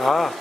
啊。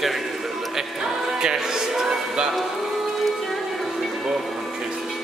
Kerk, de, echte kerstdag. De geboorte van Christus.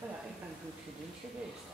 Ja, ik ben goed gediend geweest.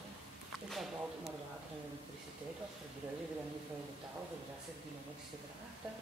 Ik heb altijd maar water en elektriciteit als verbruiker en niet veel betaald. De rest heeft die nog niks gevraagd. Hè.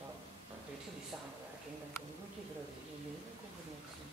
Dat, weet je, die samenwerking, komt goed. Je gebruikt je leven, ik over niks doen.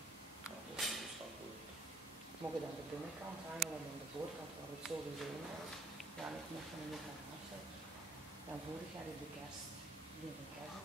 Mogen dan de binnenkant hangen en aan de voorkant waar het zo gezien is. Ja, ik hem in de garage zetten. En vorig jaar in de kerst, in de kerst